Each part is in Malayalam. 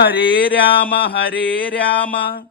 ഹരേ രാമ ഹരേ രാമ.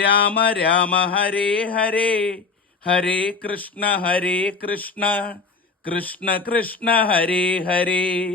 രാമ രാമ ഹരേ ഹരേ. ഹരേ കൃഷ്ണ ഹരേ കൃഷ്ണ. കൃഷ്ണ കൃഷ്ണ ഹരേ ഹരേ.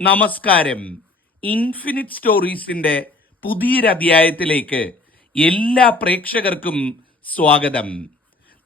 നമസ്കാരം. ഇൻഫിനിറ്റ് സ്റ്റോറീസിന്റെ പുതിയൊരധ്യായത്തിലേക്ക് എല്ലാ പ്രേക്ഷകർക്കും സ്വാഗതം.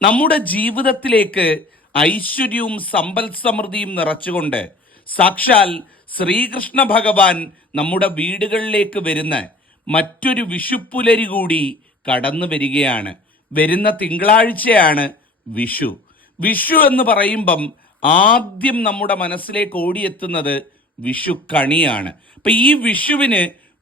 നമ്മുടെ ജീവിതത്തിലേക്ക് ഐശ്വര്യവും സമ്പൽ സമൃദ്ധിയും നിറച്ചുകൊണ്ട് സാക്ഷാൽ ശ്രീകൃഷ്ണ ഭഗവാൻ നമ്മുടെ വീടുകളിലേക്ക് വരുന്ന മറ്റൊരു വിഷുപ്പുലരി കൂടി കടന്നു വരികയാണ്. വരുന്ന തിങ്കളാഴ്ചയാണ് വിഷു. വിഷു എന്ന് പറയുമ്പം ആദ്യം നമ്മുടെ മനസ്സിലേക്ക് ഓടിയെത്തുന്നത് വിഷുക്കണിയാണ്. അപ്പം ഈ വിഷുവിന്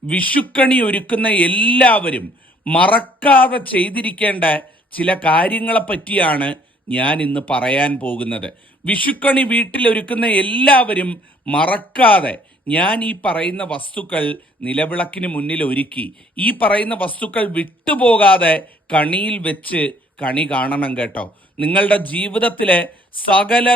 വിഷുക്കണി ഒരുക്കുന്ന എല്ലാവരും മറക്കാതെ ചെയ്തിരിക്കേണ്ട ചില കാര്യങ്ങളെ പറ്റിയാണ് ഞാൻ ഇന്ന് പറയാൻ പോകുന്നത്. വിഷുക്കണി വീട്ടിലൊരുക്കുന്ന എല്ലാവരും മറക്കാതെ ഞാൻ ഈ പറയുന്ന വസ്തുക്കൾ നിലവിളക്കിന് മുന്നിൽ ഒരുക്കി. ഈ പറയുന്ന വസ്തുക്കൾ വിട്ടുപോകാതെ കണിയിൽ വെച്ച് കണി കാണണം കേട്ടോ. നിങ്ങളുടെ ജീവിതത്തിലെ സകല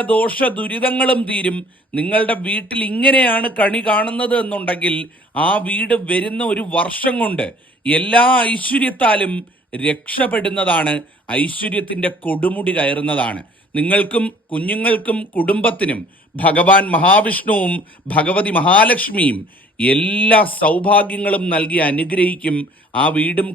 ദോഷ ദുരിതങ്ങളും തീരും. നിങ്ങളുടെ വീട്ടിൽ ഇങ്ങനെയാണ് കണി കാണുന്നത് എന്നുണ്ടെങ്കിൽ ആ വീട് വരുന്ന ഒരു വർഷം കൊണ്ട് എല്ലാ ഐശ്വര്യത്താലും രക്ഷപ്പെടുന്നതാണ് ഐശ്വര്യത്തിന്റെ കൊടുമുടി കയറുന്നതാണ്. നിങ്ങൾക്കും കുഞ്ഞുങ്ങൾക്കും കുടുംബത്തിനും ഭഗവാൻ മഹാവിഷ്ണുവും ഭഗവതി മഹാലക്ഷ്മിയും എല്ലാ സൗഭാഗ്യങ്ങളും നൽകി അനുഗ്രഹിക്കും ആ വീടും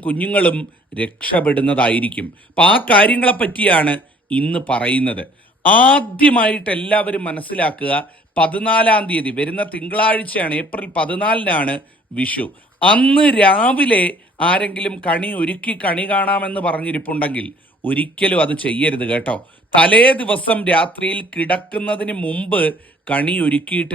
കുഞ്ഞുങ്ങളും രക്ഷപ്പെടുന്നതായിരിക്കും. അപ്പം ആ കാര്യങ്ങളെപ്പറ്റിയാണ് ഇന്ന് പറയുന്നത്. ആദ്യമായിട്ട് എല്ലാവരും മനസ്സിലാക്കുക പതിനാലാം തീയതി വരുന്ന തിങ്കളാഴ്ചയാണ് ഏപ്രിൽ പതിനാലിനാണ് വിഷു. അന്ന് രാവിലെ ആരെങ്കിലും കണി ഒരുക്കി കണി കാണാമെന്ന് പറഞ്ഞിരിപ്പുണ്ടെങ്കിൽ ഒരിക്കലും അത് ചെയ്യരുത് കേട്ടോ. തലേ ദിവസം രാത്രിയിൽ കിടക്കുന്നതിന് മുമ്പ് കണി ഒരുക്കിയിട്ട്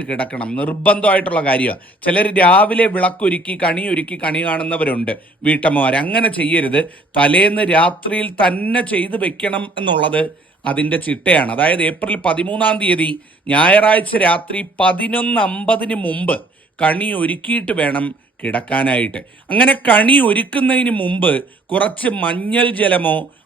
കിടക്കണം. നിർബന്ധമായിട്ടുള്ള കാര്യമാണ് ചിലർ രാവിലെ വിളക്കൊരുക്കി കണി ഒരുക്കി കണി കാണുന്നവരുണ്ട് വീട്ടമ്മമാർ അങ്ങനെ ചെയ്യരുത്. തലേന്ന് രാത്രിയിൽ തന്നെ ചെയ്തു വെക്കണം എന്നുള്ളത് അതിന്റെ ചിട്ടയാണ്. അതായത് ഏപ്രിൽ പതിമൂന്നാം തീയതി ഞായറാഴ്ച രാത്രി പതിനൊന്ന് അമ്പതിന് മുമ്പ് കണി ഒരുക്കിയിട്ട് വേണം കിടക്കാനായിട്ട്. അങ്ങനെ കണി ഒരുക്കുന്നതിന് മുമ്പ് കുറച്ച് മഞ്ഞൾ ജലമോ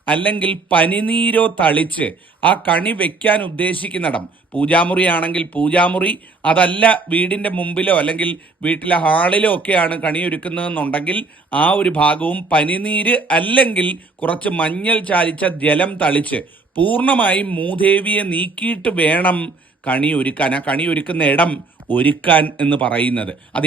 അല്ലെങ്കിൽ പനിനീരോ തളിച്ച് ആ കണി വെക്കാൻ ഉദ്ദേശിക്കുന്നിടം. പൂജാമുറി ആണെങ്കിൽ പൂജാമുറി അതല്ല വീടിന്റെ മുമ്പിലോ അല്ലെങ്കിൽ വീട്ടിലെ ഹാളിലോ ഒക്കെയാണ് കണി ഒരുക്കുന്നതെന്നുണ്ടെങ്കിൽ ആ ഒരു ഭാഗവും പനിനീര് അല്ലെങ്കിൽ കുറച്ച് മഞ്ഞൾ ചാലിച്ച ജലം തളിച്ച് പൂർണമായും മൂദേവിയെ നീക്കിയിട്ട് വേണം കണി ഒരുക്കാൻ. ആ കണി ഒരുക്കുന്ന ഇടം ഒരുക്കാൻ എന്ന് പറയുന്നത്. അത്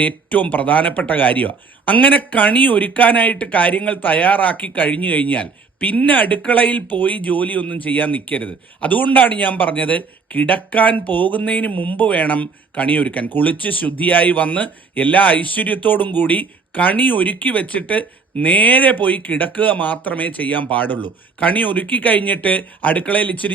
ഏറ്റവും പ്രധാനപ്പെട്ട കാര്യമാണ് അങ്ങനെ കണി ഒരുക്കാനായിട്ട് കാര്യങ്ങൾ തയ്യാറാക്കി കഴിഞ്ഞു കഴിഞ്ഞാൽ പിന്നെ അടുക്കളയിൽ പോയി ജോലിയൊന്നും ചെയ്യാൻ നിൽക്കരുത് അതുകൊണ്ടാണ് ഞാൻ പറഞ്ഞത് കിടക്കാൻ പോകുന്നതിന് മുമ്പ് വേണം കണി ഒരുക്കാൻ. കുളിച്ച് ശുദ്ധിയായി വന്ന് എല്ലാ ഐശ്വര്യത്തോടും കൂടി കണി ഒരുക്കി വെച്ചിട്ട് നേരെ പോയി കിടക്കുക മാത്രമേ ചെയ്യാൻ പാടുള്ളൂ. കണി ഒരുക്കി കഴിഞ്ഞിട്ട് അടുക്കളയിൽ ഇച്ചിരി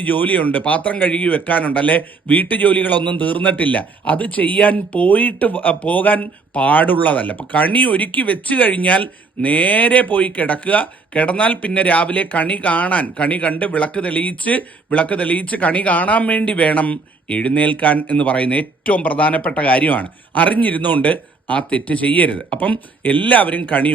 ജോലിയുണ്ട്. പാത്രം കഴുകി വെക്കാനുണ്ട്. അല്ലെ? വീട്ടു ജോലികളൊന്നും തീർന്നിട്ടില്ല. അത് ചെയ്യാൻ പോയിട്ട് പോകാൻ പാടുള്ളതല്ല. അപ്പം കണി ഒരുക്കി വെച്ച് കഴിഞ്ഞാൽ നേരെ പോയി കിടക്കുക. കിടന്നാൽ പിന്നെ രാവിലെ കണി കാണാൻ കണി കണ്ട് വിളക്ക് തെളിയിച്ച് വിളക്ക് തെളിയിച്ച് കണി കാണാൻ വേണ്ടി വേണം എഴുന്നേൽക്കാൻ എന്ന് പറയുന്ന ഏറ്റവും പ്രധാനപ്പെട്ട കാര്യമാണ്. അറിഞ്ഞിരുന്നുകൊണ്ട് ആ തെറ്റ് ചെയ്യരുത്. അപ്പം എല്ലാവരും കണി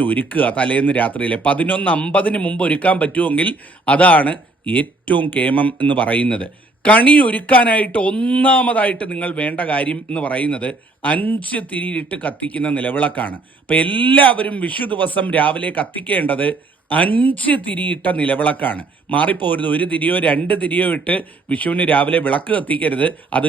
ഒരുക്കുക തലേന്ന് രാത്രിയിലെ പതിനൊന്ന് അമ്പതിന് മുമ്പ് ഒരുക്കാൻ പറ്റുമെങ്കിൽ അതാണ് ഏറ്റവും കേമം എന്ന് പറയുന്നത്. കണി ഒരുക്കാനായിട്ട് ഒന്നാമതായിട്ട് നിങ്ങൾ വേണ്ട കാര്യം എന്ന് പറയുന്നത് അഞ്ച് തിരിയിട്ട് കത്തിക്കുന്ന നിലവിളക്കാണ്. അപ്പോൾ എല്ലാവരും വിഷു ദിവസം രാവിലെ കത്തിക്കേണ്ടത് അഞ്ച് തിരിയിട്ട നിലവിളക്കാണ്. മാറിപ്പോരുത് ഒരു തിരിയോ രണ്ട് തിരിയോ ഇട്ട് വിഷുവിന് രാവിലെ വിളക്ക് കത്തിക്കരുത്. അത്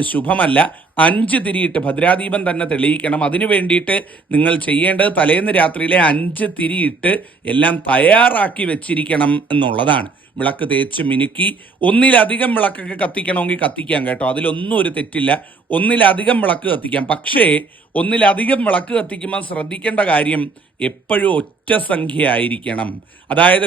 ശുഭമല്ല. അഞ്ച് തിരിയിട്ട് ഭദ്രാദീപം തന്നെ തെളിയിക്കണം. അതിനു വേണ്ടിയിട്ട് നിങ്ങൾ ചെയ്യേണ്ടത് തലേന്ന് രാത്രിയിലെ അഞ്ച് തിരിയിട്ട് എല്ലാം തയ്യാറാക്കി വെച്ചിരിക്കണം എന്നുള്ളതാണ്. വിളക്ക് തേച്ച് മിനുക്കി. ഒന്നിലധികം വിളക്കൊക്കെ കത്തിക്കണമെങ്കിൽ കത്തിക്കാം കേട്ടോ. അതിലൊന്നും ഒരു തെറ്റില്ല. ഒന്നിലധികം വിളക്ക് കത്തിക്കാം. പക്ഷേ ഒന്നിലധികം വിളക്ക് കത്തിക്കുമ്പോൾ ശ്രദ്ധിക്കേണ്ട കാര്യം എപ്പോഴും ഒറ്റ സംഖ്യ ആയിരിക്കണം അതായത്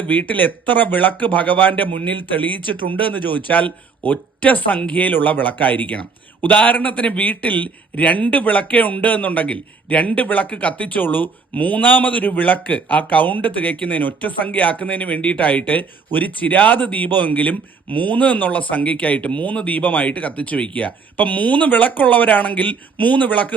വീട്ടിൽ എത്ര വിളക്ക് ഭഗവാന്റെ മുന്നിൽ തെളിയിച്ചിട്ടുണ്ട് എന്ന് ചോദിച്ചാൽ ഒറ്റ സംഖ്യയിലുള്ള വിളക്കായിരിക്കണം. ഉദാഹരണത്തിന് വീട്ടിൽ രണ്ട് വിളക്കേ ഉണ്ട് എന്നുണ്ടെങ്കിൽ രണ്ട് വിളക്ക് കത്തിച്ചോളൂ. മൂന്നാമതൊരു വിളക്ക് ആ കൗണ്ട് തികയ്ക്കുന്നതിന് ഒറ്റ സംഖ്യ ആക്കുന്നതിന് വേണ്ടിയിട്ടായിട്ട് ഒരു ചിരാത് ദീപമെങ്കിലും മൂന്ന് എന്നുള്ള സംഖ്യയ്ക്കായിട്ട് മൂന്ന് ദീപമായിട്ട് കത്തിച്ചു വയ്ക്കുക അപ്പം മൂന്ന് വിളക്കുള്ളവരാണെങ്കിൽ മൂന്ന് വിളക്ക്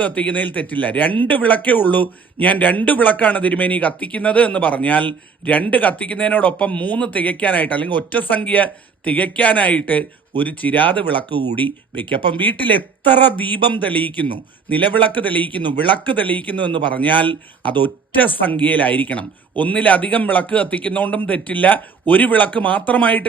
കത്തിക്കുന്നതിൽ തെറ്റില്ല. രണ്ട് വിളക്കേ ഉള്ളൂ. ഞാൻ രണ്ട് വിളക്കാണ് തിരുമേനി കത്തിക്കുന്നത് എന്ന് പറഞ്ഞാൽ രണ്ട് കത്തിക്കുന്നതിനോടൊപ്പം മൂന്ന് തികയ്ക്കാനായിട്ട് അല്ലെങ്കിൽ ഒറ്റ സംഖ്യ തികയ്ക്കാനായിട്ട് ഒരു ചിരാത് വിളക്ക് കൂടി വയ്ക്കുക അപ്പം വീട്ടിൽ എത്ര ദീപം തെളിയിക്കുന്നു നിലവിളക്ക് തെളിയിക്കുന്നു വിളക്ക് തെളിയിക്കുന്നു എന്ന് പറഞ്ഞാൽ അത് ഒറ്റ സംഖ്യയിലായിരിക്കണം. ഒന്നിലധികം വിളക്ക് കത്തിക്കുന്നതുകൊണ്ടും തെറ്റില്ല ഒരു വിളക്ക് മാത്രമായിട്ട്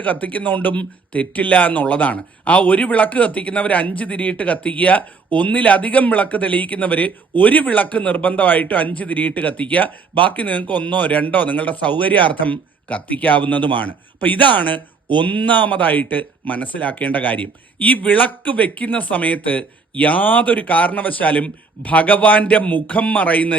കത്തിക്കുന്നതുകൊണ്ടും തെറ്റില്ല എന്നുള്ളതാണ്. ആ ഒരു വിളക്ക് കത്തിക്കുന്നവർ അഞ്ച് തിരിയിട്ട് കത്തിക്കുക ഒന്നിലധികം വിളക്ക് തെളിയിക്കുന്നവർ ഒരു വിളക്ക് നിർബന്ധമായിട്ടും അഞ്ച് തിരിയിട്ട് കത്തിക്കുക. ബാക്കി നിങ്ങൾക്ക് ഒന്നോ രണ്ടോ നിങ്ങളുടെ സൗകര്യാർത്ഥം കത്തിക്കാവുന്നതുമാണ്. അപ്പോൾ ഇതാണ് ഒന്നാമതായിട്ട് മനസ്സിലാക്കേണ്ട കാര്യം. ഈ വിളക്ക് വെക്കുന്ന സമയത്ത് യാതൊരു കാരണവശാലും ഭഗവാന്റെ മുഖം മറയുന്ന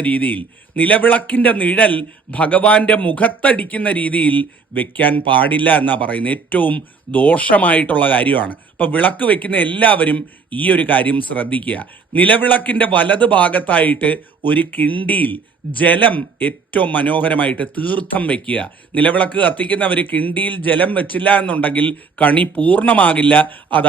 രീതിയിൽ നിലവിളക്കിന്റെ നിഴൽ ഭഗവാന്റെ മുഖത്തടിക്കുന്ന രീതിയിൽ വെക്കാൻ പാടില്ല എന്നാ പറയുന്നത്. ഏറ്റവും ദോഷമായിട്ടുള്ള കാര്യമാണ്. അപ്പോൾ വിളക്ക് വെക്കുന്ന എല്ലാവരും ഈ ഒരു കാര്യം ശ്രദ്ധിക്കുക. നിലവിളക്കിന്റെ വലത് ഭാഗത്തായിട്ട് ഒരു കിണ്ടിയിൽ ജലം ഏറ്റവും മനോഹരമായിട്ട് തീർത്ഥം വെക്കുക. നിലവിളക്ക് കത്തിക്കുന്നവർ കിണ്ടിയിൽ ജലം വെച്ചില്ല എന്നുണ്ടെങ്കിൽ കണി പൂർണമാകില്ല. അത്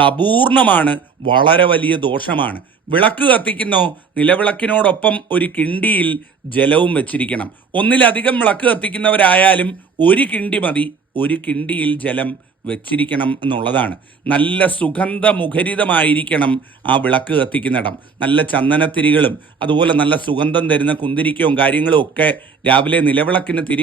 അപൂർണമാണ്. വളരെ വലിയ ദോഷമാണ്. വിളക്ക് കത്തിക്കുന്നോ? നിലവിളക്കിനോടൊപ്പം ഒരു കിണ്ടിയിൽ ജലവും വെച്ചിരിക്കണം. ഒന്നിലധികം വിളക്ക് കത്തിക്കുന്നവരായാലും ഒരു കിണ്ടി മതി. ഒരു കിണ്ടിയിൽ ജലം വെച്ചിരിക്കണം എന്നുള്ളതാണ്. നല്ല സുഗന്ധമുഖരിതമായിരിക്കണം ആ വിളക്ക് കത്തിക്കുന്നിടം. നല്ല ചന്ദനത്തിരികളും അതുപോലെ നല്ല സുഗന്ധം തരുന്ന കുന്തിരിക്കവും കാര്യങ്ങളും ഒക്കെ രാവിലെ നിലവിളക്കിന് തിരി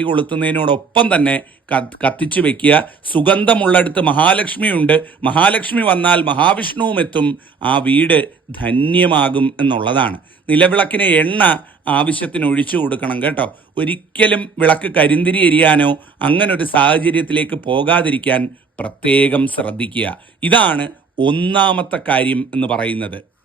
കൊളുത്തുന്നതിനോടൊപ്പം തന്നെ കത്ത് കത്തിച്ചു വെക്കുക. സുഗന്ധമുള്ളടുത്ത് മഹാലക്ഷ്മിയുണ്ട്. മഹാലക്ഷ്മി വന്നാൽ മഹാവിഷ്ണുവും എത്തും. ആ വീട് ധന്യമാകും എന്നുള്ളതാണ്. നിലവിളക്കിന് എണ്ണ ആവശ്യത്തിന് ഒഴിച്ചു കൊടുക്കണം കേട്ടോ. ഒരിക്കലും വിളക്ക് കരിന്തിരി എരിയാനോ അങ്ങനൊരു സാഹചര്യത്തിലേക്ക് പോകാതിരിക്കാൻ പ്രത്യേകം ശ്രദ്ധിക്കുക. ഇതാണ് ഒന്നാമത്തെ കാര്യം എന്ന് പറയുന്നത്.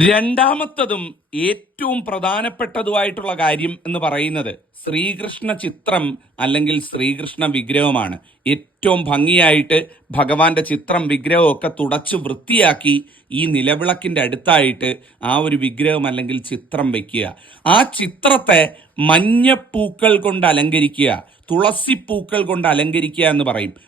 രണ്ടാമത്തതും ഏറ്റവും പ്രധാനപ്പെട്ടതുമായിട്ടുള്ള കാര്യം എന്ന് പറയുന്നത് ശ്രീകൃഷ്ണ ചിത്രം അല്ലെങ്കിൽ ശ്രീകൃഷ്ണ വിഗ്രഹമാണ്. ഏറ്റവും ഭംഗിയായിട്ട് ഭഗവാന്റെ ചിത്രം വിഗ്രഹമൊക്കെ തുടച്ച് വൃത്തിയാക്കി ഈ നിലവിളക്കിന്റെ അടുത്തായിട്ട് ആ ഒരു വിഗ്രഹം അല്ലെങ്കിൽ ചിത്രം വയ്ക്കുക ആ ചിത്രത്തെ മഞ്ഞപ്പൂക്കൾ കൊണ്ട് അലങ്കരിക്കുക. തുളസിപ്പൂക്കൾ കൊണ്ട് അലങ്കരിക്കുക എന്ന് പറയും.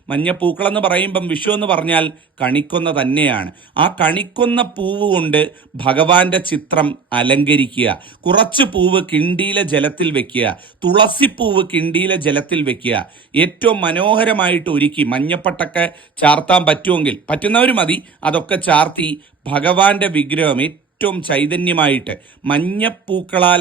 മഞ്ഞപ്പൂക്കൾ എന്ന് പറയുമ്പം വിഷു എന്ന് പറഞ്ഞാൽ കണിക്കൊന്ന തന്നെയാണ്. ആ കണിക്കൊന്ന പൂവ് കൊണ്ട് ഭഗവാന്റെ ചിത്രം അലങ്കരിക്കുക. കുറച്ച് പൂവ് കിണ്ടിയിലെ ജലത്തിൽ വെക്കുക. തുളസിപ്പൂവ് കിണ്ടിയിലെ ജലത്തിൽ വെക്കുക. ഏറ്റവും മനോഹരമായിട്ട് ഒരുക്കി മഞ്ഞപ്പട്ടൊക്കെ ചാർത്താൻ പറ്റുമെങ്കിൽ പറ്റുന്നവർ മതി. അതൊക്കെ ചാർത്തി ഭഗവാന്റെ വിഗ്രഹം ഏറ്റവും ചൈതന്യമായിട്ട് മഞ്ഞപ്പൂക്കളാൽ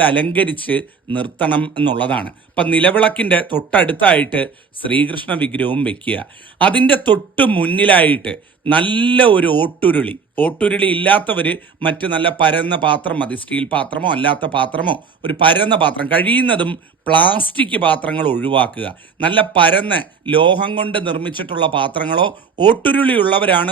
അലങ്കരിച്ച് നിർത്തണം എന്നുള്ളതാണ്. അപ്പം നിലവിളക്കിന്റെ തൊട്ടടുത്തായിട്ട് ശ്രീകൃഷ്ണ വിഗ്രഹവും വെക്കുക. അതിന്റെ തൊട്ട് മുന്നിലായിട്ട് നല്ല ഒരു ഓട്ടുരുളി. ഓട്ടുരുളി ഇല്ലാത്തവർ മറ്റ് നല്ല പരന്ന പാത്രം മതി. സ്റ്റീൽ പാത്രമോ അല്ലാത്ത പാത്രമോ ഒരു പരന്ന പാത്രം. കഴിയുന്നതും പ്ലാസ്റ്റിക് പാത്രങ്ങൾ ഒഴിവാക്കുക. നല്ല പരന്ന ലോഹം കൊണ്ട് നിർമ്മിച്ചിട്ടുള്ള പാത്രങ്ങളോ ഓട്ടുരുളി ഉള്ളവരാണ്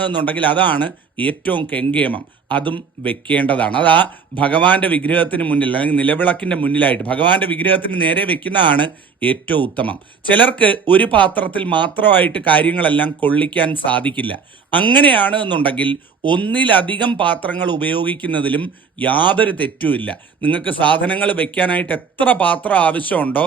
എന്നുണ്ടെങ്കിൽ അതാണ് ഏറ്റവും കെങ്കേമം. അതും വെക്കേണ്ടതാണ്. അത് ആ ഭഗവാന്റെ വിഗ്രഹത്തിന് മുന്നിൽ അല്ലെങ്കിൽ നിലവിളക്കിന്റെ മുന്നിലായിട്ട് ഭഗവാന്റെ വിഗ്രഹത്തിന് നേരെ വെക്കുന്നതാണ് ഏറ്റവും ഉത്തമം. ചിലർക്ക് ഒരു പാത്രത്തിൽ മാത്രമായിട്ട് കാര്യങ്ങളെല്ലാം കൊള്ളിക്കാൻ സാധിക്കില്ല. അങ്ങനെയാണ് എന്നുണ്ടെങ്കിൽ ഒന്നിലധികം പാത്രങ്ങൾ ഉപയോഗിക്കുന്നതിലും യാതൊരു തെറ്റുമില്ല നിങ്ങൾക്ക് സാധനങ്ങൾ വെക്കാനായിട്ട് എത്ര പാത്രം ആവശ്യമുണ്ടോ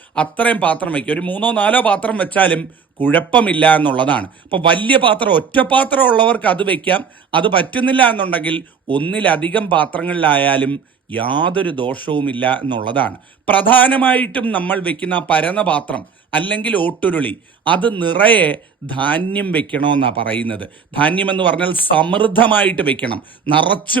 അത്രയും പാത്രം വയ്ക്കുക ഒരു മൂന്നോ നാലോ പാത്രം വെച്ചാലും കുഴപ്പമില്ല എന്നുള്ളതാണ്. അപ്പോൾ വലിയ പാത്രം ഒറ്റ പാത്രം ഉള്ളവർക്ക് അത് വയ്ക്കാം അത് പറ്റുന്നില്ല എന്നുണ്ടെങ്കിൽ ഒന്നിലധികം പാത്രങ്ങളിലായാലും യാതൊരു ദോഷവുമില്ല എന്നുള്ളതാണ്. പ്രധാനമായിട്ടും നമ്മൾ വെക്കുന്ന പരന്ന പാത്രം അല്ലെങ്കിൽ ഓട്ടുരുളി. അത് നിറയെ ധാന്യം വെക്കണമെന്നാണ് പറയുന്നത്. ധാന്യം എന്ന് പറഞ്ഞാൽ സമൃദ്ധമായിട്ട് വെക്കണം. നിറച്ച്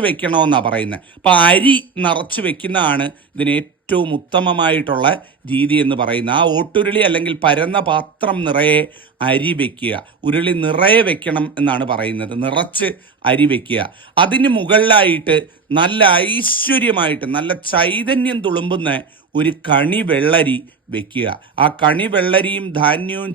വെക്കണമെന്നാണ് പറയുന്നത്. അപ്പോൾ അരി നിറച്ച് വെക്കുന്നതാണ് ഇതിന് ഏറ്റവും ഉത്തമമായിട്ടുള്ള രീതി എന്ന് പറയുന്നത്. ആ ഓട്ടുരുളി അല്ലെങ്കിൽ പരന്ന പാത്രം നിറയെ അരി വെക്കുക. ഉരുളി നിറയെ വെക്കണം എന്നാണ് പറയുന്നത്. നിറച്ച് അരി വെക്കുക. അതിന് മുകളിലായിട്ട് നല്ല ഐശ്വര്യമായിട്ട് നല്ല ചൈതന്യം തുളുമ്പുന്ന ഒരു കണി വെള്ളരി വെക്കുക. ആ കണി വെള്ളരിയും ധാന്യവും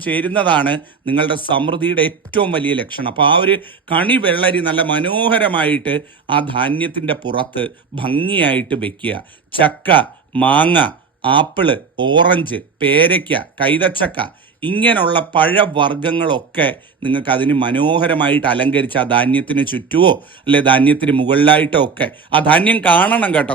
ചേരുന്നതാണ് നിങ്ങളുടെ സമൃദ്ധിയുടെ ഏറ്റവും വലിയ ലക്ഷണം. അപ്പോൾ ആ ഒരു കണി വെള്ളരി നല്ല മനോഹരമായിട്ട് ആ ധാന്യത്തിന്റെ പുറത്ത് ഭംഗിയായിട്ട് വെക്കുക. ചക്ക മാങ്ങ ആപ്പിൾ ഓറഞ്ച് പേരയ്ക്ക കൈതച്ചക്ക ഇങ്ങനെയുള്ള പഴവർഗങ്ങളൊക്കെ നിങ്ങൾക്ക് അതിന് മനോഹരമായിട്ട് അലങ്കരിച്ച് ആ ധാന്യത്തിന് ചുറ്റുമോ അല്ലെ ധാന്യത്തിന് മുകളിലായിട്ടോ ഒക്കെ ആ ധാന്യം കാണണം കേട്ടോ.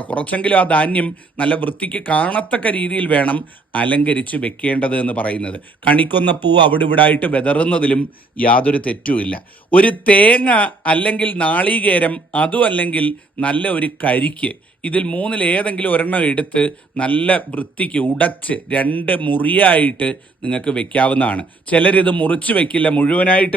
കുറച്ചെങ്കിലും ആ ധാന്യം നല്ല വൃത്തിക്ക് കാണത്തക്ക രീതിയിൽ വേണം അലങ്കരിച്ച് വെക്കേണ്ടത് എന്ന് പറയുന്നത്. കണിക്കൊന്ന പൂവ് അവിടെ ഇവിടെ ആയിട്ട് വെതറുന്നതിലും യാതൊരു തെറ്റുമില്ല ഒരു തേങ്ങ അല്ലെങ്കിൽ നാളികേരം അതും അല്ലെങ്കിൽ നല്ല ഒരു കരിക്ക് ഇതിൽ മൂന്നിൽ ഏതെങ്കിലും ഒരെണ്ണം എടുത്ത് നല്ല വൃത്തിക്ക് ഉടച്ച് രണ്ട് മുറിയായിട്ട് നിങ്ങൾക്ക് വെക്കാവുന്നതാണ്. ചിലരിത് മുറിച്ച് വെക്കില്ല മുഴുവനായിട്ട്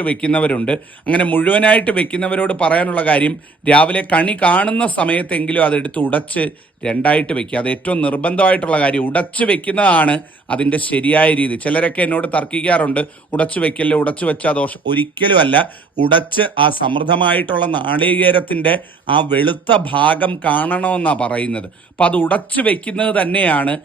വെക്കുന്നവരുണ്ട്. അങ്ങനെ മുഴുവനായിട്ട് വെക്കുന്നവരോട് പറയാനുള്ള കാര്യം രാവിലെ കണി കാണുന്ന സമയത്തെങ്കിലും അതെടുത്ത് ഉടച്ച് രണ്ടായിട്ട് വെക്കുക. അത് ഏറ്റവും നിർബന്ധമായിട്ടുള്ള കാര്യം. ഉടച്ചു വെക്കുന്നതാണ് അതിന്റെ ശരിയായ രീതി. ചിലരൊക്കെ എന്നോട് തർക്കിക്കാറുണ്ട് ഉടച്ച് വെക്കല്ലേ? ഉടച്ചു വെച്ചാൽ ദോഷം ഒരിക്കലും അല്ല. ഉടച്ച് ആ സമൃദ്ധമായിട്ടുള്ള നാളികേരത്തിന്റെ ആ വെളുത്ത ഭാഗം കാണണമെന്നാണ് പറയുന്നത്. അപ്പം അത് ഉടച്ചു വെക്കുന്നത് തന്നെയാണ്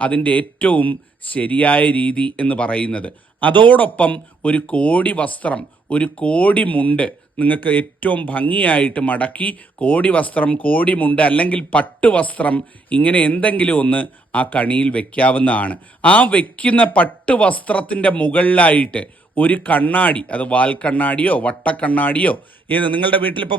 അതിന്റെ ഏറ്റവും ശരിയായ രീതി എന്ന് പറയുന്നത്. അതോടൊപ്പം ഒരു കോടി വസ്ത്രം ഒരു കോടി മുണ്ട് നിങ്ങൾക്ക് ഏറ്റവും ഭംഗിയായിട്ട് മടക്കി കോടി വസ്ത്രം കോടി മുണ്ട് അല്ലെങ്കിൽ പട്ട് വസ്ത്രം ഇങ്ങനെ എന്തെങ്കിലും ഒന്ന് ആ കണിയിൽ വെക്കാവുന്നതാണ്. ആ വെക്കുന്ന പട്ട് വസ്ത്രത്തിന്റെ മുകളിലായിട്ട് ഒരു കണ്ണാടി അത് വാൽക്കണ്ണാടിയോ വട്ടക്കണ്ണാടിയോ ഏത് നിങ്ങളുടെ വീട്ടിൽ ഇപ്പോൾ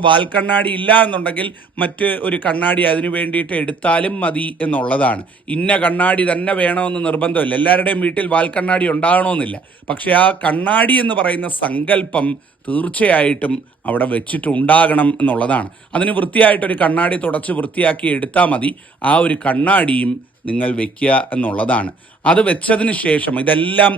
വാൽക്കണ്ണാടി ഇല്ല എന്നുണ്ടെങ്കിൽ മറ്റ് ഒരു കണ്ണാടി അതിനു വേണ്ടിയിട്ട് എടുത്താലും മതി എന്നുള്ളതാണ്. ഇന്ന കണ്ണാടി തന്നെ വേണമെന്ന് നിർബന്ധമില്ല. എല്ലാവരുടെയും വീട്ടിൽ വാൽക്കണ്ണാടി ഉണ്ടാകണമെന്നില്ല. പക്ഷേ ആ കണ്ണാടി എന്ന് പറയുന്ന സങ്കല്പം തീർച്ചയായിട്ടും അവിടെ വെച്ചിട്ടുണ്ടാകണം എന്നുള്ളതാണ്. അതിന് വൃത്തിയായിട്ടൊരു കണ്ണാടി തുടച്ച് വൃത്തിയാക്കി എടുത്താൽ മതി. ആ ഒരു കണ്ണാടിയും നിങ്ങൾ വെക്കുക എന്നുള്ളതാണ്. അത് വെച്ചതിന് ശേഷം ഇതെല്ലാം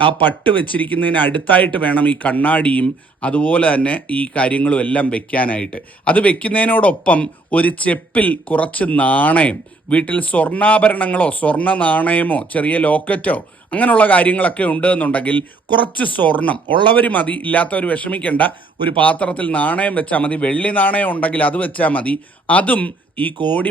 ആ പട്ട് വെച്ചിരിക്കുന്നതിന് അടുത്തായിട്ട് വേണം ഈ കണ്ണാടിയും അതുപോലെ തന്നെ ഈ കാര്യങ്ങളും എല്ലാം വെക്കാനായിട്ട്. അത് വെക്കുന്നതിനോടൊപ്പം ഒരു ചെപ്പിൽ കുറച്ച് നാണയം വീട്ടിൽ സ്വർണാഭരണങ്ങളോ സ്വർണ നാണയമോ ചെറിയ ലോക്കറ്റോ അങ്ങനെയുള്ള കാര്യങ്ങളൊക്കെ ഉണ്ട് എന്നുണ്ടെങ്കിൽ കുറച്ച് സ്വർണം. ഉള്ളവർ മതി ഇല്ലാത്തവർ വിഷമിക്കേണ്ട. ഒരു പാത്രത്തിൽ നാണയം വെച്ചാൽ മതി വെള്ളി നാണയം ഉണ്ടെങ്കിൽ അത് വെച്ചാൽ മതി. അതും ഈ കോടി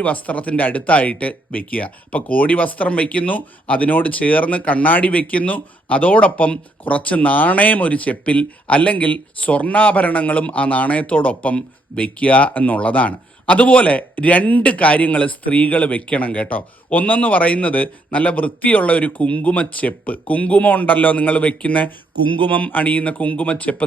വസ്ത്രത്തിന്റെ അടുത്തായിട്ട് വെക്കുക. അപ്പോൾ കോടി വസ്ത്രം വെക്കുന്നു അതിനോട് ചേർന്ന് കണ്ണാടി വെക്കുന്നു. അതോടൊപ്പം കുറച്ച് നാണയം ഒരു ചെപ്പിൽ അല്ലെങ്കിൽ സ്വർണാഭരണങ്ങളും ആ നാണയത്തോടൊപ്പം വെക്കുക എന്നുള്ളതാണ്. അതുപോലെ രണ്ട് കാര്യങ്ങൾ സ്ത്രീകൾ വെക്കണം കേട്ടോ. ഒന്നെന്ന് പറയുന്നത് നല്ല വൃത്തിയുള്ള ഒരു കുങ്കുമച്ചെപ്പ് കുങ്കുമം ഉണ്ടല്ലോ നിങ്ങൾ വെക്കുന്ന. കുങ്കുമം അണിയുന്ന കുങ്കുമച്ചെപ്പ്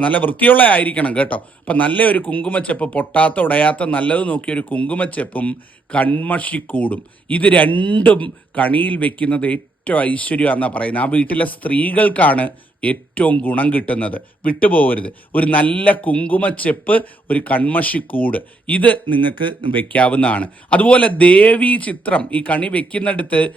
നല്ല വൃത്തിയുള്ള ആയിരിക്കണം കേട്ടോ. അപ്പം നല്ല ഒരു കുങ്കുമച്ചെപ്പ് പൊട്ടാത്ത ഉടയാത്ത നല്ലത് നോക്കിയ ഒരു കുങ്കുമച്ചെപ്പും കൺമഷിക്കൂടും ഇത് രണ്ടും കണിയിൽ വെക്കുന്നത് ഏറ്റവും ഐശ്വര്യം എന്നാണ് പറയുന്നത് ആ വീട്ടിലെ സ്ത്രീകൾക്കാണ് ഏറ്റവും ഗുണം കിട്ടുന്നത്. വിട്ടുപോകരുത്. ഒരു നല്ല കുങ്കുമച്ചെപ്പ് ഒരു കൺമഷിക്കൂട്. ഇത് നിങ്ങൾക്ക് വെക്കാവുന്നതാണ്. അതുപോലെ ദേവി ചിത്രം. ഈ കണി വെക്കുന്നിടത്ത്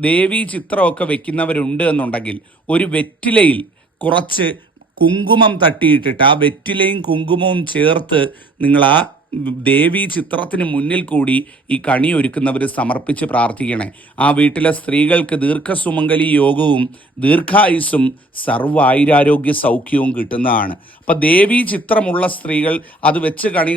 ദേവി ചിത്രമൊക്കെ വെക്കുന്നവരുണ്ട് എന്നുണ്ടെങ്കിൽ ഒരു വെറ്റിലയിൽ കുറച്ച് കുങ്കുമം തട്ടിയിട്ടിട്ട് ആ വെറ്റിലയും കുങ്കുമവും ചേർത്ത് നിങ്ങൾ ആ ദേവി ചിത്രത്തിന് മുന്നിൽ കൂടി ഈ കണി ഒരുക്കുന്നവർ സമർപ്പിച്ച് പ്രാർത്ഥിക്കണേ. ആ വീട്ടിലെ സ്ത്രീകൾക്ക് ദീർഘസുമംഗലി യോഗവും ദീർഘായുസ്സും സർവായുരാരോഗ്യ സൗഖ്യവും കിട്ടുന്നതാണ്. അപ്പം ദേവി ചിത്രമുള്ള സ്ത്രീകൾ അത് വെച്ച് കണി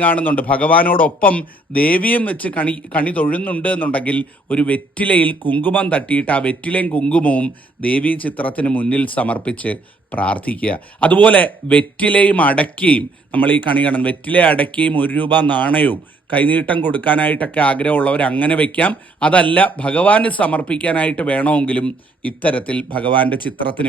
കാണുന്നുണ്ട്. ഭഗവാനോടൊപ്പം ദേവിയും വെച്ച് കണി കണി തൊഴുന്നുണ്ട് എന്നുണ്ടെങ്കിൽ ഒരു വെറ്റിലയിൽ കുങ്കുമം തട്ടിയിട്ട് ആ വെറ്റിലയും കുങ്കുമവും ദേവി ചിത്രത്തിന് മുന്നിൽ സമർപ്പിച്ച് പ്രാർത്ഥിക്കുക. അതുപോലെ വെറ്റിലയും അടയ്ക്കയും നമ്മൾ ഈ കണി കാണുന്നത് വെറ്റില അടയ്ക്കയും ഒരു രൂപ നാണയവും കൈനീട്ടം കൊടുക്കാനായിട്ടൊക്കെ ആഗ്രഹമുള്ളവർ അങ്ങനെ വയ്ക്കാം അതല്ല ഭഗവാന് സമർപ്പിക്കാനായിട്ട് വേണമെങ്കിലും ഇത്തരത്തിൽ ഭഗവാന്റെ ചിത്രത്തിന്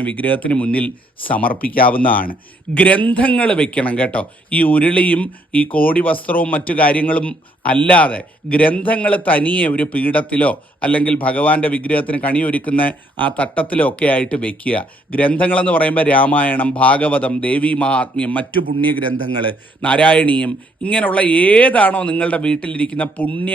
വിഗ്രഹത്തിന് മുന്നിൽ സമർപ്പിക്കാവുന്നതാണ്. ഗ്രന്ഥങ്ങൾ വെക്കണം കേട്ടോ. ഈ ഉരുളിയും ഈ കോടി വസ്ത്രവും മറ്റു കാര്യങ്ങളും അല്ലാതെ ഗ്രന്ഥങ്ങൾ തനിയെ ഒരു പീഠത്തിലോ അല്ലെങ്കിൽ ഭഗവാന്റെ വിഗ്രഹത്തിന് കണിയൊരുക്കുന്ന ആ തട്ടത്തിലോ ഒക്കെ ആയിട്ട് വെക്കുക. ഗ്രന്ഥങ്ങളെന്ന് പറയുമ്പോൾ രാമായണം ഭാഗവതം ദേവി മഹാത്മ്യം മറ്റു പുണ്യ പുണ്യഗ്രന്ഥങ്ങൾ നാരായണീയം ഇങ്ങനെയുള്ള ഏതാണോ നിങ്ങളുടെ വീട്ടിലിരിക്കുന്ന പുണ്യ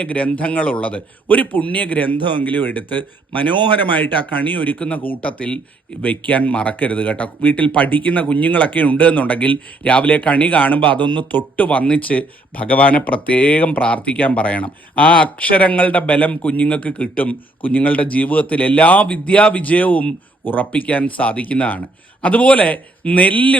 ഗ്രന്ഥങ്ങളുള്ളത് ഒരു പുണ്യ ഗ്രന്ഥമെങ്കിലും എടുത്ത് മനോഹരമായിട്ട് ആ കണി ഒരുക്കുന്ന കൂട്ടത്തിൽ വയ്ക്കാൻ മറക്കരുത് കേട്ടോ. വീട്ടിൽ പഠിക്കുന്ന കുഞ്ഞുങ്ങളൊക്കെ ഉണ്ട് എന്നുണ്ടെങ്കിൽ രാവിലെ കണി കാണുമ്പോൾ അതൊന്ന് തൊട്ട് വന്നിച്ച് ഭഗവാനെ പ്രത്യേകം പ്രാർത്ഥിക്കാൻ പറയണം. ആ അക്ഷരങ്ങളുടെ ബലം കുഞ്ഞുങ്ങൾക്ക് കിട്ടും. കുഞ്ഞുങ്ങളുടെ ജീവിതത്തിൽ എല്ലാ വിദ്യാവിജയവും ഉറപ്പിക്കാൻ സാധിക്കുന്നതാണ്. അതുപോലെ നെല്ല്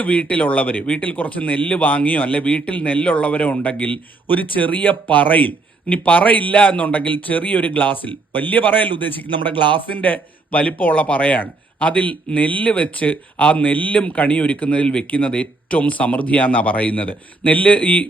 വീട്ടിലുള്ളവർ വീട്ടിൽ കുറച്ച് നെല്ല് വാങ്ങിയോ അല്ലെ വീട്ടിൽ നെല്ലുള്ളവരോ ഉണ്ടെങ്കിൽ ഒരു ചെറിയ പറയിൽ ഇനി പറയില്ല എന്നുണ്ടെങ്കിൽ ചെറിയൊരു ഗ്ലാസ്സിൽ വലിയ പറയല്ല ഉദ്ദേശിക്കുന്നത് നമ്മുടെ ഗ്ലാസിന്റെ വലിപ്പമുള്ള പറയാണ്. അതിൽ നെല്ല് വെച്ച് ആ നെല്ലും കണിയൊരുക്കുന്നതിൽ വെക്കുന്നത് ഏറ്റവും സമൃദ്ധിയാണെന്നാണ് പറയുന്നത്. നെല്ല് ഈ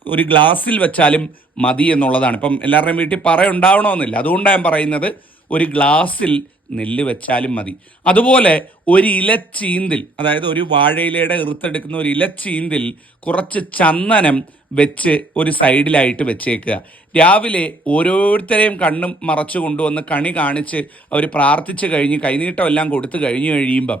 ഒരു ഗ്ലാസ്സിൽ വെച്ചാലും മതി എന്നുള്ളതാണ്. ഇപ്പം എല്ലാവരുടെയും വീട്ടിൽ പറയുണ്ടാവണമെന്നില്ല അതുകൊണ്ടാണ് ഞാൻ പറയുന്നത് ഒരു ഗ്ലാസ്സിൽ നെല്ല് വെച്ചാലും മതി. അതുപോലെ ഒരു ഇലച്ചീന്തിൽ അതായത് ഒരു വാഴയിലയുടെ ഇറുത്തെടുക്കുന്ന ഒരു ഇലച്ചീന്തിൽ കുറച്ച് ചന്ദനം വെച്ച് ഒരു സൈഡിലായിട്ട് വെച്ചേക്കുക. രാവിലെ ഓരോരുത്തരെയും കണ്ണും മറച്ചു കൊണ്ടുവന്ന് കണി കാണിച്ച് അവർ പ്രാർത്ഥിച്ചു കഴിഞ്ഞ് കൈനീട്ടം എല്ലാം കൊടുത്തു കഴിഞ്ഞു കഴിയുമ്പം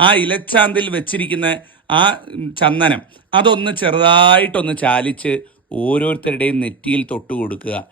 ആ ഇലച്ചാന്തിൽ വെച്ചിരിക്കുന്ന ആ ചന്ദനം അതൊന്ന് ചെറുതായിട്ടൊന്ന് ചാലിച്ച് ഓരോരുത്തരുടെയും നെറ്റിയിൽ തൊട്ട് കൊടുക്കുക.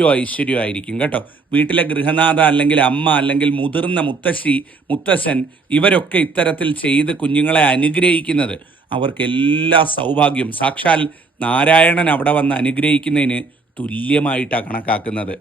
ഏറ്റവും ഐശ്വര്യമായിരിക്കും കേട്ടോ. വീട്ടിലെ ഗൃഹനാഥ അല്ലെങ്കിൽ അമ്മ അല്ലെങ്കിൽ മുതിർന്ന മുത്തശ്ശി മുത്തശ്ശൻ ഇവരൊക്കെ ഇത്തരത്തിൽ ചെയ്ത് കുഞ്ഞുങ്ങളെ അനുഗ്രഹിക്കുന്നത്. അവർക്ക് എല്ലാ സൗഭാഗ്യം. സാക്ഷാൽ നാരായണൻ അവിടെ വന്ന് അനുഗ്രഹിക്കുന്നതിന് തുല്യമായിട്ടാണ് കണക്കാക്കുന്നത്.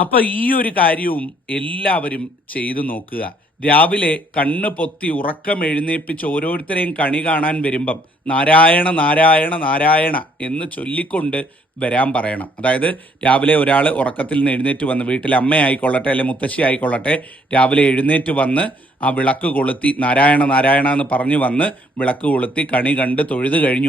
അപ്പോൾ ഈ ഒരു കാര്യവും എല്ലാവരും ചെയ്തു നോക്കുക. രാവിലെ കണ്ണ് പൊത്തി ഉറക്കം എഴുന്നേപ്പിച്ച് ഓരോരുത്തരെയും കണി കാണാൻ വരുമ്പം നാരായണ നാരായണ നാരായണ എന്ന് ചൊല്ലിക്കൊണ്ട് വരാൻ പറയണം. അതായത് രാവിലെ ഒരാൾ ഉറക്കത്തിൽ നിന്ന് എഴുന്നേറ്റ് വന്ന് വീട്ടിലെ അമ്മയായിക്കൊള്ളട്ടെ അല്ലെങ്കിൽ മുത്തശ്ശി ആയിക്കൊള്ളട്ടെ രാവിലെ എഴുന്നേറ്റ് വന്ന് ആ വിളക്ക് കൊളുത്തി നാരായണ നാരായണ എന്ന് പറഞ്ഞു വന്ന് വിളക്ക് കൊളുത്തി കണി കണ്ട് തൊഴുത് കഴിഞ്ഞ്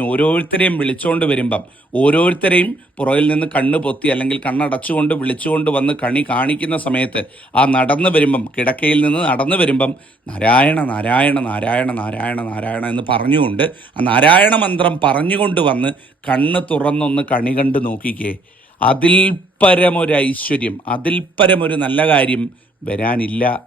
ഓരോരുത്തരെയും വിളിച്ചുകൊണ്ട് വരുമ്പം ഓരോരുത്തരെയും പുറകിൽ നിന്ന് കണ്ണ് പൊത്തി അല്ലെങ്കിൽ കണ്ണടച്ചുകൊണ്ട് വിളിച്ചുകൊണ്ട് വന്ന് കണി കാണിക്കുന്ന സമയത്ത് ആ നടന്നു വരുമ്പം കിടക്കയിൽ നിന്ന് നടന്നു വരുമ്പം നാരായണ നാരായണ നാരായണ നാരായണ നാരായണ എന്ന് പറഞ്ഞുകൊണ്ട് ആ നാരായണ മന്ത്രം പറഞ്ഞുകൊണ്ട് വന്ന് കണ്ണ് തുറന്നൊന്ന് കണി കണ്ട് നോക്കിക്കേ. അതിൽ പരമൊരു ഐശ്വര്യം അതിൽ പരമൊരു നല്ല കാര്യം വരാനില്ല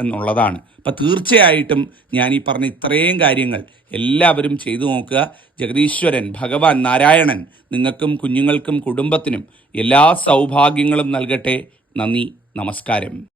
എന്നുള്ളതാണ്. അപ്പം തീർച്ചയായിട്ടും ഞാൻ ഈ പറഞ്ഞ ഇത്രയും കാര്യങ്ങൾ എല്ലാവരും ചെയ്തു നോക്കുക. ജഗദീശ്വരൻ ഭഗവാൻ നാരായണൻ നിങ്ങൾക്കും കുഞ്ഞുങ്ങൾക്കും കുടുംബത്തിനും എല്ലാ സൗഭാഗ്യങ്ങളും നൽകട്ടെ. നന്ദി നമസ്കാരം.